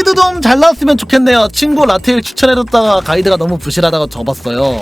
가이드 좀 잘 나왔으면 좋겠네요. 친구 라테일 추천해줬다가 가이드가 너무 부실하다가 접었어요.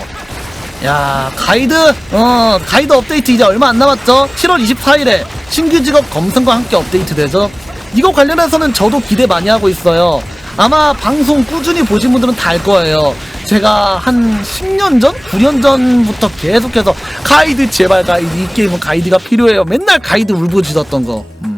야 가이드? 어 가이드 업데이트 이제 얼마 안 남았죠? 7월 24일에 신규 직업 검증과 함께 업데이트 되죠? 이거 관련해서는 저도 기대 많이 하고 있어요. 아마 방송 꾸준히 보신 분들은 다 알 거예요. 제가 한 10년 전 9년 전부터 계속해서 가이드 제발 가이드 이 게임은 가이드가 필요해요. 맨날 가이드 울부짖었던 거. 음.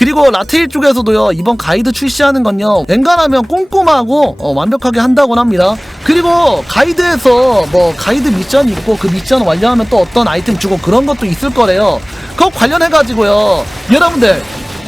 그리고 라테일 쪽에서도요 이번 가이드 출시하는 건요 웬간하면 꼼꼼하고 어, 완벽하게 한다고 합니다. 그리고 가이드에서 뭐 가이드 미션이 있고 그 미션 완료하면 또 어떤 아이템 주고 그런 것도 있을 거래요. 그거 관련해 가지고요 여러분들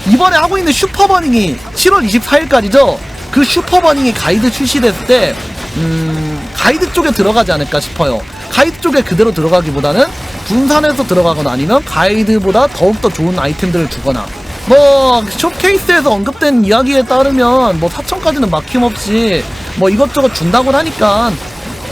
이번에 하고 있는 슈퍼버닝이 7월 24일까지죠? 그 슈퍼버닝이 가이드 출시됐을 때 음, 가이드 쪽에 들어가지 않을까 싶어요. 가이드 쪽에 그대로 들어가기보다는 분산해서 들어가거나 아니면 가이드보다 더욱더 좋은 아이템들을 주거나 뭐 쇼케이스에서 언급된 이야기에 따르면 뭐 4천까지는 막힘없이 뭐 이것저것 준다고 하니까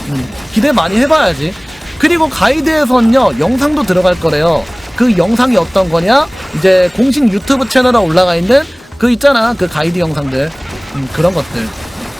음, 기대 많이 해봐야지. 그리고 가이드에서는요 영상도 들어갈 거래요. 그 영상이 어떤 거냐? 이제 공식 유튜브 채널에 올라가 있는 그 있잖아 그 가이드 영상들. 음, 그런 것들.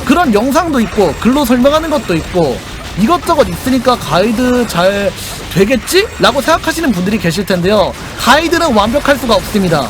그런 영상도 있고 글로 설명하는 것도 있고 이것저것 있으니까 가이드 잘 되겠지? 라고 생각하시는 분들이 계실 텐데요. 가이드는 완벽할 수가 없습니다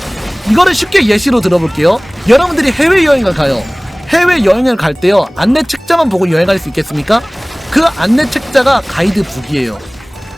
이거를 쉽게 예시로 들어볼게요 여러분들이 해외여행을 가요 해외여행을 갈 때요 안내 책자만 보고 여행할 수 있겠습니까? 그 안내 책자가 가이드 북이에요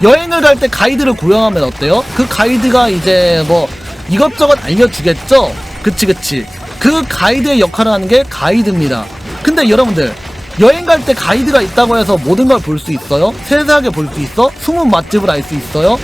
여행을 갈 때 가이드를 고용하면 어때요? 그 가이드가 이제 뭐 이것저것 알려주겠죠? 그치 그치 그 가이드의 역할을 하는 게 가이드입니다 근데 여러분들 여행 갈 때 가이드가 있다고 해서 모든 걸 볼 수 있어요? 세세하게 볼 수 있어? 숨은 맛집을 알 수 있어요?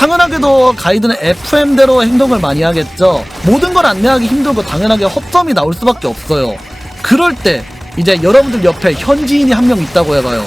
당연하게도 가이드는 FM대로 행동을 많이 하겠죠. 모든 걸 안내하기 힘들고 당연하게 허점이 나올 수밖에 없어요. 그럴 때 이제 여러분들 옆에 현지인이 한 명 있다고 해봐요.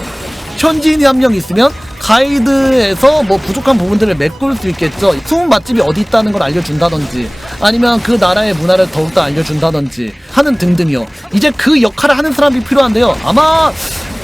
현지인이 한 명 있으면 가이드에서 뭐 부족한 부분들을 메꿀 수 있겠죠. 숨은 맛집이 어디 있다는 걸 알려준다든지 아니면 그 나라의 문화를 더욱더 알려준다든지 하는 등등이요. 이제 그 역할을 하는 사람이 필요한데요. 아마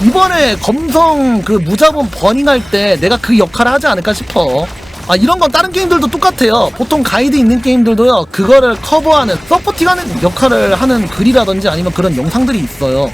이번에 검성 그 무자본 버닝할 때 내가 그 역할을 하지 않을까 싶어. 아 이런 건 다른 게임들도 똑같아요. 보통 가이드 있는 게임들도요. 그거를 커버하는 서포팅하는 역할을 하는 글이라든지 아니면 그런 영상들이 있어요.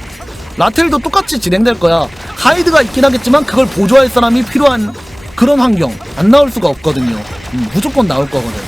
라텔도 똑같이 진행될 거야. 가이드가 있긴 하겠지만 그걸 보조할 사람이 필요한 그런 환경 안 나올 수가 없거든요. 음, 무조건 나올 거거든.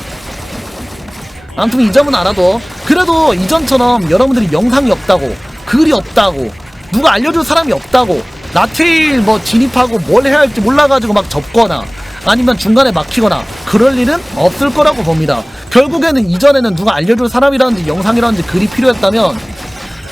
아무튼 이 점은 알아도 그래도 이전처럼 여러분들이 영상이 없다고 글이 없다고 누가 알려줄 사람이 없다고 라테일 뭐 진입하고 뭘 해야 할지 몰라가지고 막 접거나 아니면 중간에 막히거나 그럴 일은 없을 거라고 봅니다. 결국에는 이전에는 누가 알려줄 사람이라든지 영상이라든지 글이 필요했다면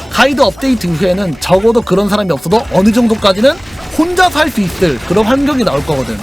가이드 업데이트 이후에는 적어도 그런 사람이 없어도 어느 정도까지는 혼자서 할수 있을 그런 환경이 나올 거거든.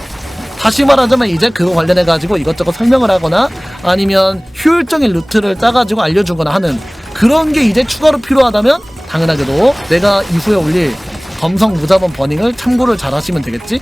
다시 말하자면 이제 그거 관련해 가지고 이것저것 설명을 하거나 아니면 효율적인 루트를 짜가지고 알려주거나 하는 그런 게 이제 추가로 필요하다면 당연하게도 내가 이후에 올릴 검성 무자본 버닝을 참고를 잘 하시면 되겠지?